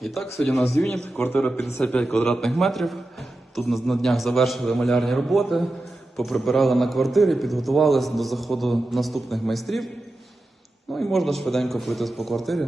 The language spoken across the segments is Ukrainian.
І так, сьогодні у нас юніт, квартира 55 квадратних метрів. Тут на днях завершили малярні роботи, поприбирали на квартирі, підготувалися до заходу наступних майстрів. Ну і можна швиденько пройтись по квартирі,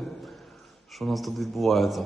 що у нас тут відбувається.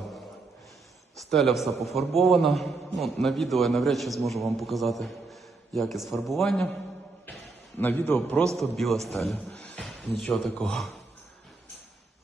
Стеля вся пофарбована. Ну, на відео я навряд чи зможу вам показати якість фарбування. На відео просто біла стеля. Нічого такого.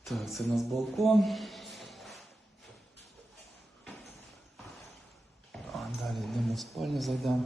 Так, це у нас балкон. Йдемо спальню, зайдемо.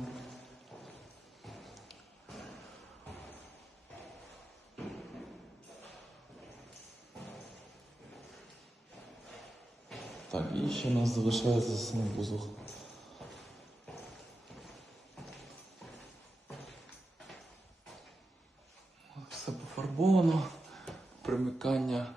Так, і ще у нас залишається санвузол. Все пофарбовано. Примикання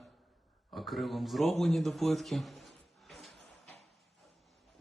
акрилом зроблені до плитки.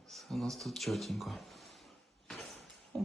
Все у нас тут чотенько.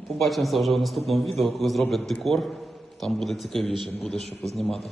Побачимося вже в наступному відео, коли зроблять декор. Там буде цікавіше, буде що познімати.